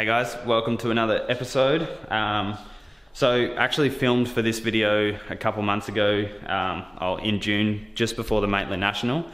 Hey guys, welcome to another episode. Um, so actually filmed for this video a couple months ago, um, oh, in June, just before the Maitland National.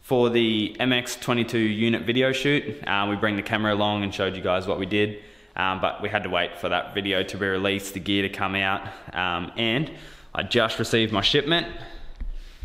For the MX22 unit video shoot, uh, we bring the camera along and showed you guys what we did, um, but we had to wait for that video to be released, the gear to come out, um, and I just received my shipment.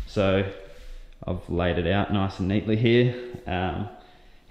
So I've laid it out nice and neatly here.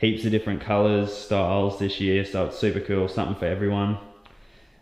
Um, heaps of different colors, styles this year, so it's super cool, something for everyone.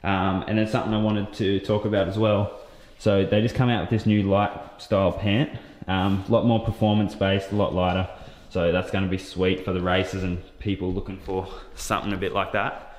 Um, and then something I wanted to talk about as well. So they just come out with this new light style pant, um, a lot more performance based, a lot lighter. So that's going to be sweet for the races and people looking for something a bit like that.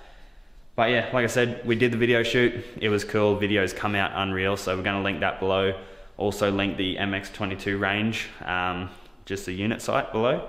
But yeah, like I said, we did the video shoot. It was cool. Videos come out unreal. So we're going to link that below. Also link the MX22 range, um, just the unit site below.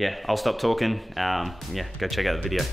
Yeah, I'll stop talking. Um, yeah, go check out the video.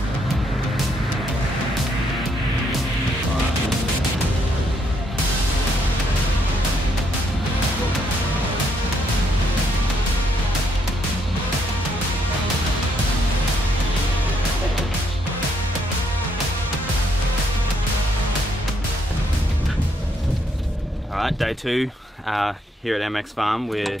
All right, day two uh, here at MX Farm. We're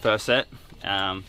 first set, um,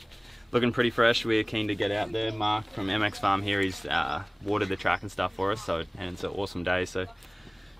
looking pretty fresh. We're keen to get out there. Mark from MX Farm here, he's uh, watered the track and stuff for us, so and it's an awesome day. So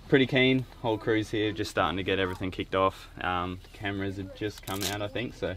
pretty keen. Whole crew's here, just starting to get everything kicked off. Um, cameras have just come out, I think. So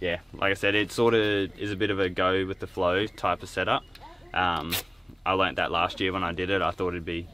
yeah, like I said, it sort of is a bit of a go with the flow type of setup. Um, I learnt that last year when I did it. I thought it'd be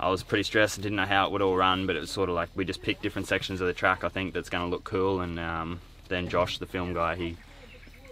I was pretty stressed and didn't know how it would all run, but it was sort of like we just picked different sections of the track. I think that's going to look cool, and um, then Josh, the film guy, he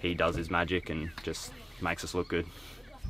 he does his magic and just makes us look good.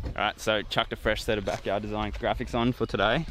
All right, so chucked a fresh set of backyard design graphics on for today.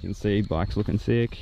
You can see bike's looking sick.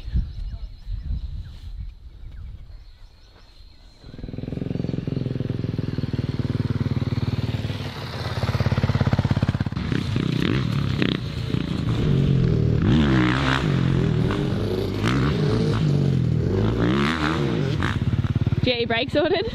Get your brakes ordered?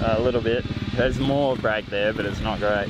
A little bit. There's more brake there, but it's not great.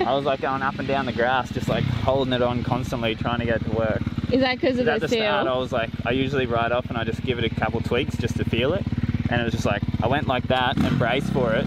I was like going up and down the grass, just like holding it on constantly, trying to get it to work. Is that because of at the the start, I was like, I usually ride off and I just give it a couple tweaks just to feel it. And it was just like, I went like that and braced for it.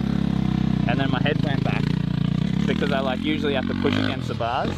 And then my head went back because I like usually have to push against the bars.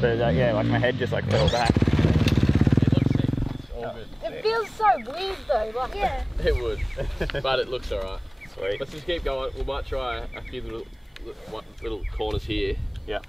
But uh, yeah, like my head just like fell back. It looks sick. It's all good. It feels so weird though, like yeah. It would, but it looks alright. Sweet. Let's just keep going. We might try a few little little, little corners here. Yeah.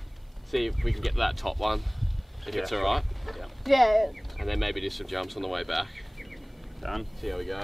See if we can get to that top one. If it's alright. Yeah. alright. Yeah. And then maybe do some jumps on the way back. Done. See how we go.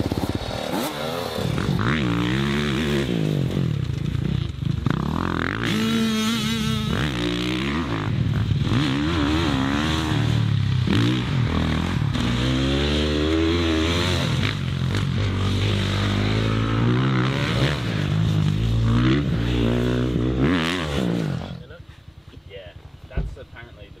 Yeah, that's apparently the,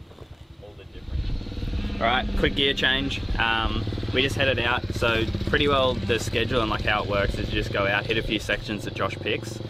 all the difference. All right, quick gear change. Um, we just headed out, so pretty well the schedule and like how it works is you just go out, hit a few sections that Josh picks.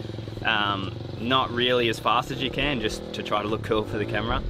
Um, not really as fast as you can, just to try to look cool for the camera.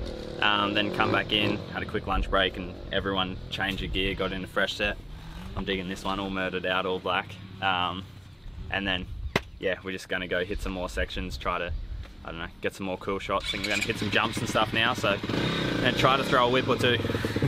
Um, then come back in, had a quick lunch break, and everyone changed your gear, got in a fresh set. I'm digging this one, all murdered out, all black. Um, and then, yeah, we're just gonna go hit some more sections, try to I don't know, get some more cool shots. I think we're to hit some jumps and stuff now, so and try to throw a whip or two. I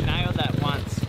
nailed that once.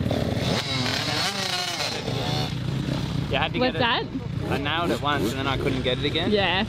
You had to What's that? I nailed it once and then I couldn't get it again. Yeah.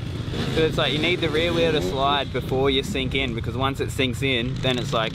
So it's like you need the rear wheel to slide before you sink in because once it sinks in, then it's like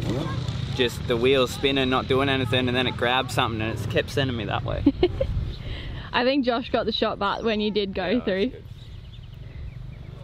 just the wheels spinning, not doing anything, and then it grabs something and it's kept sending me that way. I think Josh got the shot back when you did go Yeah, through.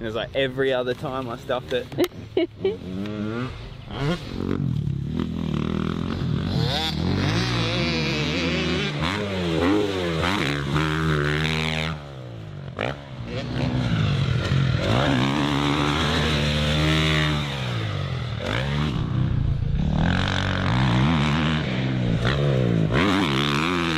It was like every other time I stuffed it.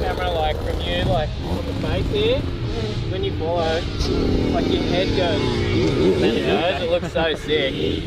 camera like from you, like on the face here. When you follow, like your head goes, then it looks so sick.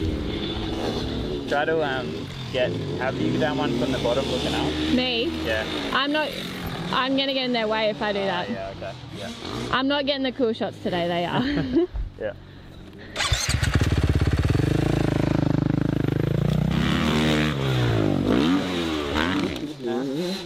Try to um, get, have you done one from the bottom looking up? Me, Yeah. I'm not. I'm gonna get in their way if I do that. Yeah, okay. Yeah. I'm not getting the cool shots today. They are. Yeah.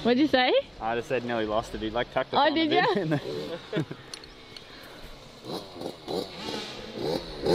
What'd you say? I just said nearly lost it. He like tucked it Oh, did bit ya? in the-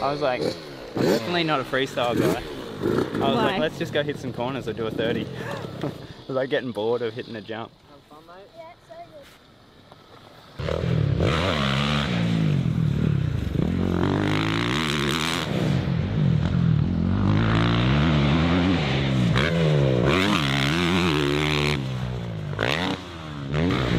I was like, I'm definitely not a freestyle guy. I was Why? like, let's just go hit some corners or do a 30. I was like getting bored of hitting a jump.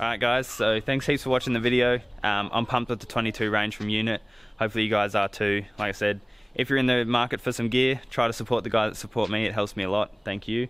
Alright guys, so thanks heaps for watching the video. Um, I'm pumped with the 22 range from Unit. Hopefully you guys are too. Like I said, if you're in the market for some gear, try to support the guys that support me. It helps me a lot. Thank you.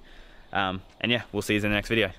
Um, and yeah, we'll see you in the next video.